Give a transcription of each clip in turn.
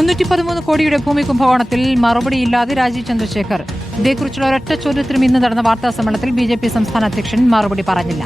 മുന്നൂറ്റി പതിമൂന്ന് കോടിയുടെ ഭൂമി കുംഭകോണത്തിൽ മറുപടിയില്ലാതെ രാജീവ് ചന്ദ്രശേഖർ. ഇതേക്കുറിച്ചുള്ള ഒരൊറ്റ ചോദ്യത്തിനും ഇന്ന് നടന്ന വാർത്താ സമ്മേളനത്തിൽ ബി ജെ പി സംസ്ഥാന അധ്യക്ഷൻ മറുപടി പറഞ്ഞില്ല.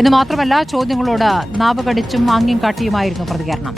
എന്ന് മാത്രമല്ല ചോദ്യങ്ങളോട് നാവുകടിച്ചും ആംഗ്യം കാട്ടിയുമായിരുന്നു പ്രതികരണം.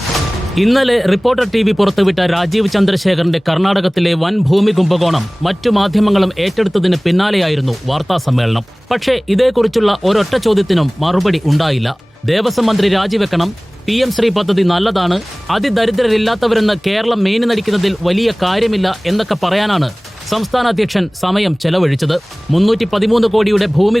ഇന്നലെ റിപ്പോർട്ടർ ടി വി പുറത്തുവിട്ട രാജീവ് ചന്ദ്രശേഖറിന്റെ കർണാടകത്തിലെ വൻ ഭൂമി കുംഭകോണം മറ്റു മാധ്യമങ്ങളും ഏറ്റെടുത്തതിന് പിന്നാലെയായിരുന്നു വാർത്താ സമ്മേളനം. പക്ഷേ ഇതേക്കുറിച്ചുള്ള ഒരൊറ്റ ചോദ്യത്തിനും മറുപടി ഉണ്ടായില്ല. ദേവസ്വം മന്ത്രി രാജിവെക്കണം പി എം ശ്രീ പദ്ധതി നല്ലതാണ് അതിദരിദ്രരില്ലാത്തവരെന്ന് കേരളം മേനി നടിക്കുന്നതിൽ വലിയ കാര്യമില്ല എന്നൊക്കെ പറയാനാണ് സംസ്ഥാന അധ്യക്ഷൻ സമയം ചെലവഴിച്ചത്. മുന്നൂറ്റി പതിമൂന്ന് കോടിയുടെ ഭൂമി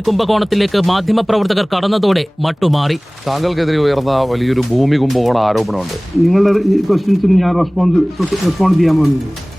കുംഭകോണത്തിലേക്ക് മാധ്യമപ്രവർത്തകർ കടന്നതോടെ മട്ടുമാറി. താങ്കൾക്കെതിരെ ഉയർന്ന വലിയൊരു ഭൂമി കുംഭകോണ ആരോപണമുണ്ട്. നിങ്ങളുടെ ക്വസ്റ്റ്യൻസിന് ഞാൻ റെസ്പോൺസ് റെസ്പോണ്ട് ചെയ്യാൻ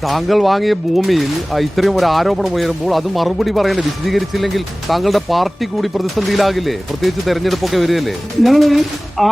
താങ്കൾ വാങ്ങിയ ഭൂമിയിൽ ഇത്രയും ഒരു ആരോപണം ഉയരുമ്പോൾ അത് മറുപടി പറയേണ്ടത് വിശദീകരിച്ചില്ലെങ്കിൽ താങ്കളുടെ പാർട്ടി കൂടി പ്രതിസന്ധിയിലാകില്ലേ? പ്രത്യേകിച്ച് തെരഞ്ഞെടുപ്പൊക്കെ വരികയല്ലേ? ഞങ്ങൾ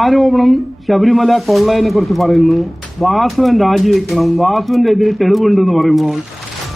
ആരോപണം ശബരിമല കൊള്ളയെ കുറിച്ച് പറയുന്നു. വാസുവൻ രാജിവെക്കണം. വാസുവിന്റെ എതിരെ തെളിവുണ്ടെന്ന് പറയുമ്പോൾ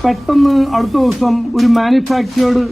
പെട്ടെന്ന് അടുത്ത ദിവസം ഒരു മാനുഫാക്ചേർഡ്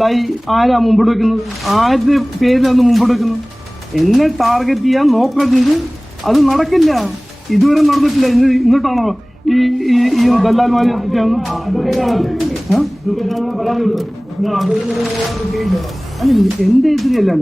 ലൈ ആരാ മുമ്പോട്ട് വെക്കുന്നത് ആരുടെ പേരിലാണ് മുമ്പോട്ട് വെക്കുന്നത് എന്നെ ടാർഗറ്റ് ചെയ്യാൻ നോക്കരുത്. അത് നടക്കില്ല. ഇതുവരെ നടന്നിട്ടില്ല. ഇന്ന് ഇന്നിട്ടാണോ ഈ ഈ ഈ ദല്ലാൽമാരി എന്റെ എതിരെയല്ലോ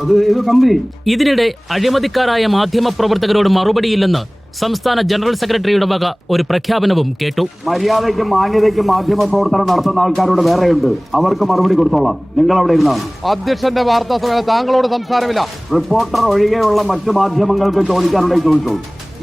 അത് അത് കമ്പനി ഇതിനിടെ അഴിമതിക്കാരായ മാധ്യമ പ്രവർത്തകരോട് മറുപടിയില്ലെന്ന് സംസ്ഥാന ജനറൽ സെക്രട്ടറിയുടെ വക ഒരു പ്രഖ്യാപനവും കേട്ടു. മര്യാദയ്ക്കും മാന്യതയ്ക്കും മാധ്യമ പ്രവർത്തനം നടത്തുന്ന ആൾക്കാരോട് വേറെയുണ്ട്. അവർക്ക് മറുപടി കൊടുത്തോളാം. നിങ്ങൾ അവിടെ ഇരുന്നാണ് അധ്യക്ഷന്റെ വാർത്താ സമ്മേളനം താങ്കളോട് സംസാരമില്ല. റിപ്പോർട്ടർ ഒഴികെയുള്ള മറ്റു മാധ്യമങ്ങൾക്ക് ചോദിക്കാനുണ്ടെങ്കിൽ ചോദിച്ചോളൂ.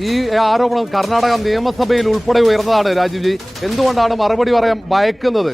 ഈ ആരോപണം കർണാടക നിയമസഭയിൽ ഉൾപ്പെടെ ഉയർന്നതാണ് രാജീവ് ജി. എന്തുകൊണ്ടാണ് മറുപടി പറയാൻ ഭയക്കുന്നത്?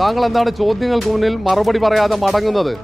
താങ്കൾ എന്താണ് ചോദ്യങ്ങൾക്ക് മുന്നിൽ മറുപടി പറയാതെ മടങ്ങുന്നത്?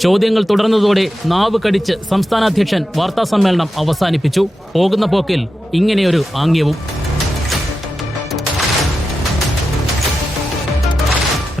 ചോദ്യങ്ങൾ തുടർന്നതോടെ നാവ് കടിച്ച് സംസ്ഥാന അധ്യക്ഷൻ വാർത്താ സമ്മേളനം അവസാനിപ്പിച്ചു. പോകുന്ന പോക്കിൽ ഇങ്ങനെയൊരു ആംഗ്യവും.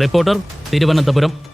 റിപ്പോർട്ടർ തിരുവനന്തപുരം.